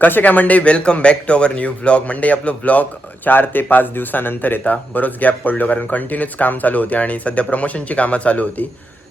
कसे काय Monday welcome back to our new vlog Monday आपलं व्लॉग चार ते पाच दिवसानंतर येता. बरोच गॅप पडलो कारण कंटिन्यूच काम चालू होते आणि सध्या प्रमोशनची कामं चालू होती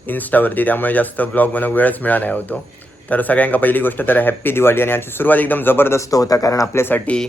इन्स्टावरती त्यामुळे जास्त ब्लॉग बनव वेळच मिळाला नाही होतो. तर सगळ्यांका पहिली गोष्ट तर हॅप्पी दिवाळी आणि याची सुरुवात एकदम जबरदस्त होता कारण आपल्यासाठी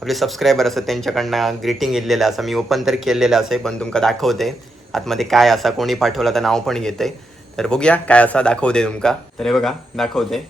आपले सबस्क्रायबर असतात त्यांच्याकडनं ग्रीटिंग इलेलं असं मी ओपन तर केलेलं असे पण तुमका दाखवते. आतमध्ये काय असा कोणी पाठवला तर नाव पण घेते तर बघूया काय असा दाखवते तुमका. तर हे बघा दाखवते.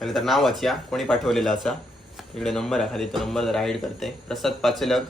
पहिले तर नाव वाचया कोणी पाठवलेलं असा? इकडे नंबर आहे खाली तो नंबर जरा हाईड करते. प्रसाद पाचलग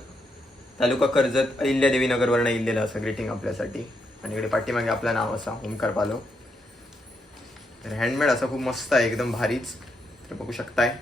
तालुका कर्जत अहिल्यादेवी नगरवरनं इल्लेलं असं ग्रीटिंग आपल्यासाठी. आणि इकडे पाठीमागे आपलं नाव असा ओमकार पालो. तर हँडमेड असा खूप मस्त आहे एकदम भारीच. तर बघू शकताय.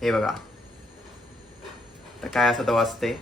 हे बघा. तर काय असं तर वाचते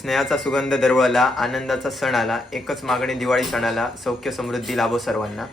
स्नेहाचा सुगंध दरवळला आनंदाचा सण आला एकच मागणी दिवाळी सणाला सौख्य समृद्धी लाभो सर्वांना.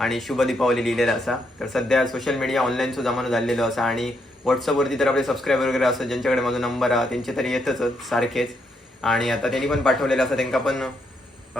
आणि शुभ दीपावली लिहिलेला असा. तर सध्या सोशल मीडिया ऑनलाईनचा जमानो झालेलो असा आणि व्हॉट्सअपवरती तर आपले सबस्क्रायबर वगैरे असतात ज्यांच्याकडे माझा नंबर आहे त्यांचे तरी येतच सारखेच. आणि आता त्यांनी पण पाठवलेलं असं त्यांना पण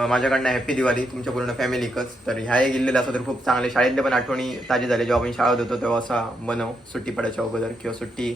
माझ्याकडनं हॅपी दिवाळी तुमच्या पूर्ण फॅमिलीकच तर ह्या एक गेलेलं असं तर खूप चांगले शाळेतले पण आठवणी ताजे झाले. जेव्हा आपण शाळेत होतो तेव्हा असा बनव सुट्टी पडायच्या अगोदर किंवा सुट्टी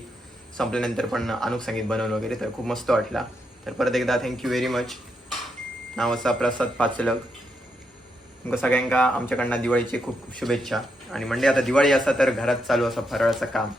संपल्यानंतर पण अनुक संगीत बनवलं वगैरे तर खूप मस्त वाटला. तर परत एकदा थँक्यू व्हेरी मच नाव असा प्रसाद पाचलक तुमका सगळ्यांका आमच्याकडनं दिवाळीची खूप खूप शुभेच्छा. आणि म्हणजे आता दिवाळी असा तर घरात चालू असं फराळाचं काम.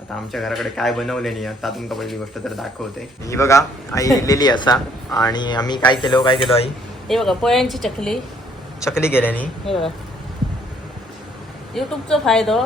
आता आमच्या घराकडे काय बनवले नाही आता तुमका पहिली गोष्ट तर दाखवते. ही बघा आई लिहिलेली असा. आणि आम्ही काय केलं काय केलं आई? हे बघा पोळ्यांची चकली. चकली केल्यानी हे बघा. यूट्यूबचा फायदो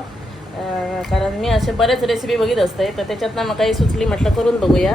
कारण मी असे बरेच रेसिपी बघित असते तर त्याच्यातनं मग काही सुचली म्हटलं करून बघूया.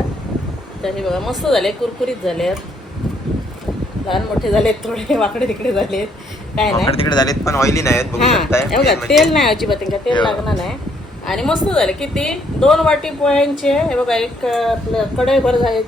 तर हे बघा मस्त झाले कुरकुरीत झाले लहान मोठे झालेत थोडे वाकडे तिकडे झालेत. काय नाही. वाकडे तिकडे झालेत पण ऑइली नाही आहेत बघू शकताय. बघा म्हणजे- तेल नाही अजिबात त्यांना तेल. लागणार नाही. आणि मस्त झाले किती दोन वाटी पोळ्यांचे हे बघा एक आपलं कढईभर झाले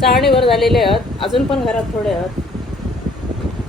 चाळणीभर झालेले आहेत. अजून पण घरात थोडे आहेत.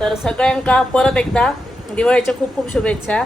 तर सगळ्यांका परत एकदा दिवाळीच्या खूप खूप शुभेच्छा.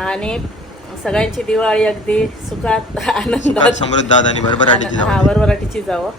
आणि सगळ्यांची दिवाळी अगदी सुखात आनंदात. समृद्धात आणि भरभराटीची हा जाऊ बरोबराटीची जावं.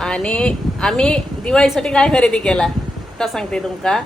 आणि आम्ही दिवाळीसाठी काय खरेदी केला? तर सांगते तुमका.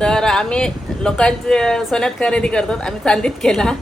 तर आम्ही लोकांचे सोन्यात खरेदी करतात. आम्ही चांदीत केला.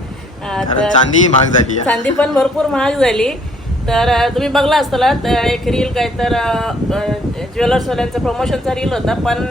तर चांदी महाग झाली. चांदी पण भरपूर महाग झाली. तर तुम्ही बघला असताला तर एक रील काय तर ज्वेलर्सवाल्यांचं प्रमोशनचा रील होता. पण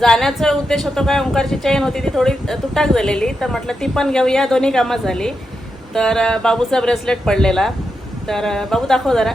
जाण्याचा उद्देश होतो काय ओंकारची चैन होती ती थोडी तुटाक झालेली. तर म्हटलं ती पण घेऊया. दोन्ही कामात झाली. तर बाबूचा ब्रेसलेट पडलेला. तर बाबू दाखव जरा.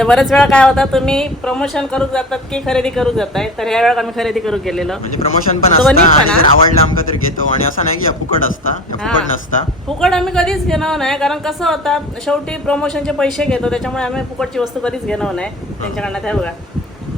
तर बऱ्याच वेळा काय होता तुम्ही प्रमोशन करू जातात की खरेदी करू जाताय तर ह्या वेळा आम्ही खरेदी करू गेलेलो. म्हणजे प्रमोशन पण दोन्ही असतं पण, आणि जर. आवडलं आमका तर घेतो. आणि असं नाही की या फुकट असता या हा. फुकट नसता. फुकट आम्ही कधीच घेणार नाही कारण कसं होता शेवटी प्रमोशनचे पैसे घेतो त्याच्यामुळे आम्ही फुकटची वस्तू कधीच घेणार नाही. त्यांच्याकडनं त्या बघा.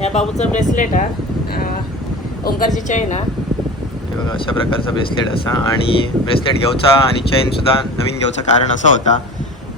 ह्या बाबूचं ब्रेसलेट हा. अं, ओंकारची चैन हा. हे बघा अशा प्रकारचा ब्रेसलेट असा. आणि ब्रेसलेट घ्यायचा आणि चेन सुद्धा नवीन घ्यायचं कारण असं होता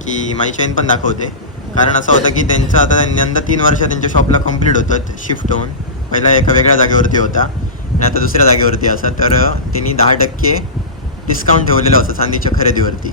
की माझी चेन पण दाखवते. कारण असं होतं की त्यांचं आता यंदा तीन वर्ष त्यांच्या शॉपला कंप्लीट होतात शिफ्ट होऊन. पहिला एका वेगळ्या जागेवरती होता आणि आता दुसऱ्या जागेवरती असा. तर त्यांनी दहा टक्के डिस्काउंट ठेवलेलं असं चांदीच्या खरेदीवरती.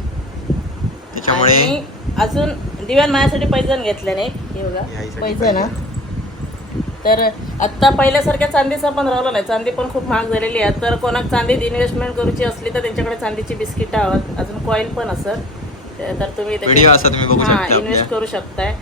त्याच्यामुळे अजून दिव्यान माझ्यासाठी पैजण घेतले नाही. पैजण हा तर आत्ता पहिल्यासारख्या चांदीचा पण राहिलो नाही. चांदी पण खूप महाग झालेली आहे. तर कोणाक चांदीत इन्व्हेस्टमेंट करूची असली तर त्यांच्याकडे चांदीची बिस्किटं आहोत अजून कॉईल पण असत तर तुम्ही व्हिडिओ असा तुम्ही बघू शकता आपल्या. इन्व्हेस्ट करू शकताय.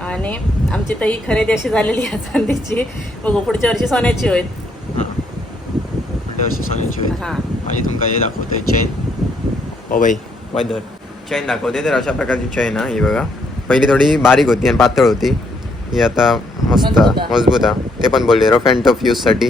आणि आमची तर ही खरेदी अशी झालेली आहे चांदीची. बघू पुढच्या वर्षी सोन्याची होईल. हां. वर्षी सोन्याची होईल. हां. माझी तुमका हे दाखवते चेन हो बाई वायदर चेन दाखवते तर अशा प्रकारची चेन हा ही बघा. पहिली थोडी बारीक होती आणि पातळ होती. ही आता मस्त मजबूत आहे. मजबूत आहे. ते पण बोलले रफ अँड टफ यूजसाठी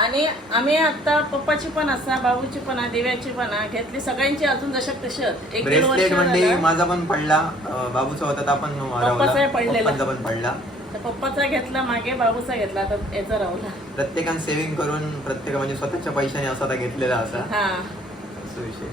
आणि आम्ही आता पप्पाची पण असा बाबूची पण दिव्याची पण घेतली. सगळ्यांची अजून जशक तशी. एक दीड वर्ष ब्रेसलेट म्हणजे झालं. माझा पण पडला. अं, बाबूचा होता आपण पप्पाचाही पडलेला. पप्पाचा पण पडला. तर पप्पाचा घेतला मागे बाबूचा घेतला तर याचा राहुला. प्रत्येकाने सेव्हिंग करून प्रत्येक म्हणजे स्वतःच्या पैशाने असा आता घेतलेला असा. हा. असा विषय.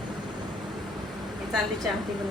ही चांदीची अंगठी पण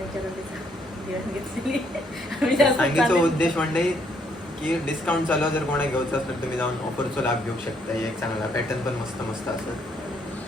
आम्ही जास्त सांगीचा चांदी- उद्देश म्हणजे की डिस्काउंट चालू जर कोणा घ्यायचं असलं तर तुम्ही जाऊन ऑफरचा लाभ घेऊ शकता. हे एक चांगला पॅटर्न पण मस्त मस्त असं.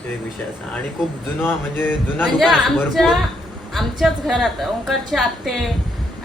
हे एक विषय असा. आणि खूप जुना म्हणजे जुना म्हणजे दुकान आमच्या भरपूर. आमच्याच घरात ओंकारचे आत्ते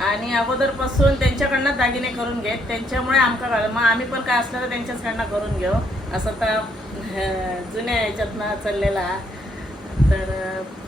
आणि अगोदरपासून त्यांच्याकडनं दागिने करून घेत. त्यांच्यामुळे आमका कळलं. मग आम्ही पण काय असलं तर त्यांच्याचकडनं करून घेऊ. असं तर जुन्या ह्याच्यातनं चाललेला. तर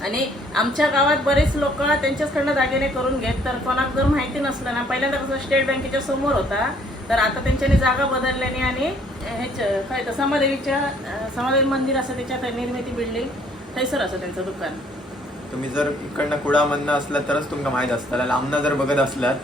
आणि आमच्या गावात बरेच लोक त्यांच्याचकडनं दागिने करून घेत तर कोणाक जर माहिती नसलं ना पहिल्यांदा कसं स्टेट बँकेच्या समोर होता तर आता त्यांच्यानी जागा बदलल्याने आणि ह्याच्या काय तर समादेवीच्या समादेवी मंदिर असं त्याच्यात निर्मिती बिल्डिंग थैसर असं त्यांचं दुकान. तुम्ही जर इकडनं कुडामधनं असलात तरच तुमका माहीत असतं. लांबनं जर बघत असलात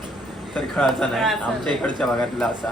तर कळाचा नाही. आमच्या. इकडच्या भागातला असा.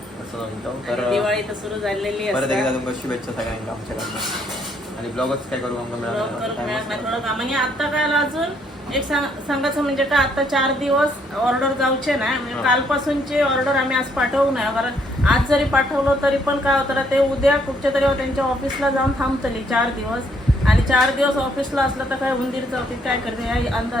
असं म्हणतो. तर दिवाळी तर सुरू झालेली परत एकदा तुमका शुभेच्छा सगळ्यांना आमच्याकडनं. आणि ब्लॉगच काय करू आमका ब्लॉग मिळालं थोडं काम. आणि आता काय आलं अजून? एक सांग सांगायचं म्हणजे का आता चार दिवस ऑर्डर जाऊचे ना म्हणजे हा. कालपासूनची ऑर्डर आम्ही आज पाठवू नाही कारण आज जरी पाठवलं तरी पण काय होतं ना, ते उद्या कुठच्या तरी त्यांच्या ऑफिसला जाऊन थांबतली चार दिवस. आणि चार दिवस ऑफिसला असलं तर काय उंदीर चौथीत काय करते या- अंदा-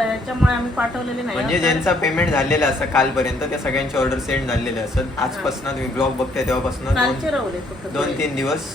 याच्यामुळे आम्ही पाठवलेले नाही. म्हणजे ज्यांचा पेमेंट झालेला असं कालपर्यंत त्या सगळ्यांचे ऑर्डर सेंड झालेले असत. आजपासून तुम्ही ब्लॉग बघताय तेव्हापासून कालचे फक्त दोन. तीन दिवस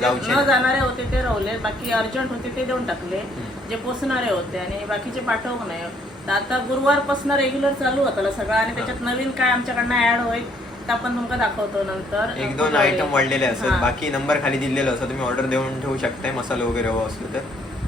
जाऊचे. न जाणारे होते ते रावले बाकी अर्जंट होते ते देऊन टाकले. जे पोचणारे होते आणि बाकीचे पाठवू नाही आता गुरुवारपासून रेग्युलर चालू होतं सगळं आणि त्याच्यात नवीन काय आमच्याकडनं ऍड होईल ते आपण तुमका दाखवतो नंतर एक दोन आयटम वाढलेले असतात. बाकी नंबर खाली दिलेला असं तुम्ही ऑर्डर देऊन ठेवू शकताय. मसाला वगैरे हवं असलं तर.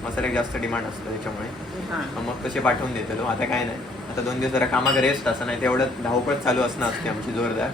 मसाल्यात जास्त डिमांड असतं त्याच्यामुळे. हा. मग तसे पाठवून देतो. आता काय नाही. आता दोन दिवस जरा कामाक रेस्ट असं नाही. तेवढं धावपळ चालू असणं असते आमची जोरदार.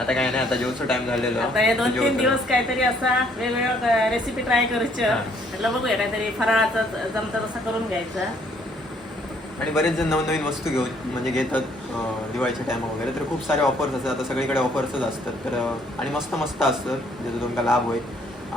आता काय नाही. आता जेवचं टाइम झालेलो. आता हे दोन तीन. दिवस काहीतरी असा वेगवेगळ्या रेसिपी ट्राय करायच्या हा. म्हटलं बघूया काहीतरी फराळाचा जमतं तसं करून घ्यायचा. आणि बरेच जण नवनवीन वस्तू घेऊन म्हणजे घेतात दिवाळीच्या टायमा वगैरे. तर खूप सारे ऑफर्स असतात. आता सगळीकडे ऑफर्सच असतात. तर आणि मस्त मस्त असतं म्हणजे ज्याचा तुमका लाभ होईल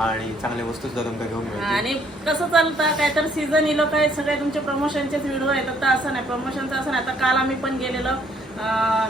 आणि चांगल्या वस्तू सुद्धा तुमका घेऊन मिळतील. आणि कसं चालतं काय तर सीझन इलो काय सगळे तुमचे प्रमोशनचेच व्हिडिओ येतात. तर असं नाही. प्रमोशनचं असं नाही. आता काल आम्ही पण गेलेलो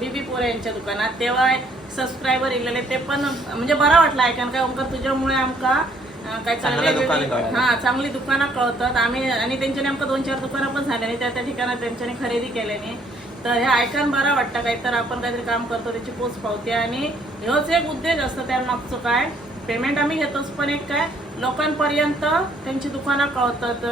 बीबी पोरे यांच्या दुकानात. तेव्हा सबस्क्रायबर इलेले ते पण म्हणजे बरा वाटला ऐकायला. काय ओंकार तुझ्यामुळे आमका काय चांगलं. हा चांगली दुकानं कळतात. आम्ही आणि त्यांच्याने आमका दोन चार दुकानं पण झाल्याने त्या त्या ठिकाणी त्यांच्याने खरेदी केल्याने तर हे ऐकायला बरं वाटतं. काही तर आपण काहीतरी काम करतो त्याची पोच पावते. आणि ह्योच एक उद्देश असतो त्या मागचं काय? पेमेंट आम्ही घेतोच पण एक काय? लोकांपर्यंत त्यांची दुकानं कळतात.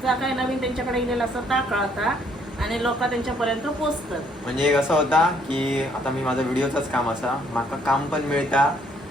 ज्या काय नवीन त्यांच्याकडे गेलेलं असतं त्या कळतात. आणि लोक त्यांच्यापर्यंत पोचतात. म्हणजे एक असा होता की आता मी माझा व्हिडिओचाच काम असा. माका काम पण मिळता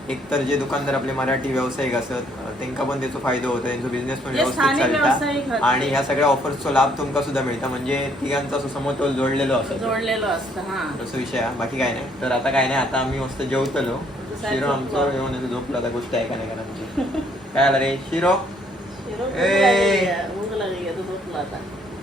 एकतर जे दुकानदार आपले मराठी व्यावसायिक असत त्यांना पण त्याचा फायदो होतो त्यांचा बिझनेस पण व्यवस्थित चालता. आणि ह्या सगळ्या ऑफर्सचा लाभ तुमका सुद्धा मिळता. म्हणजे तिघांचा असं समतोल जोडलेलो असतो. जोडलेलं असतं हा. असं विषय बाकी काय नाही. तर आता काय नाही आता आम्ही मस्त जेवतलो. शिरो आमचं येऊन येतो झोपलो आता गोष्ट आहे का नाही आमची? काय आलं रे? शिरो?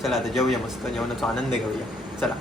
चला आता जेवूया मस्त. जेवणाचा आनंद घेऊया. चला.